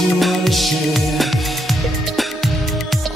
you wanna share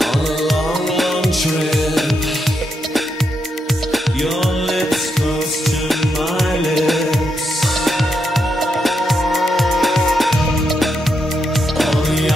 on a long, long trip. Your lips close to my lips on the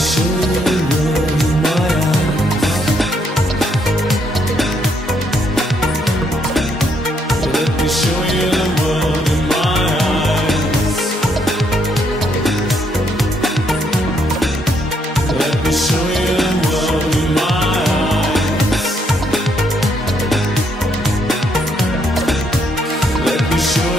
should